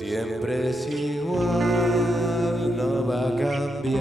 Siempre es igual, no va a cambiar,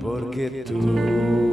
porque tú.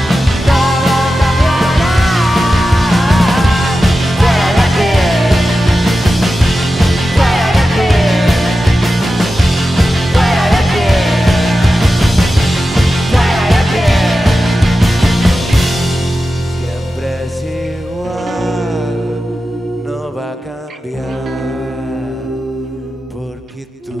porque tú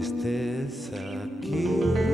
estés aquí.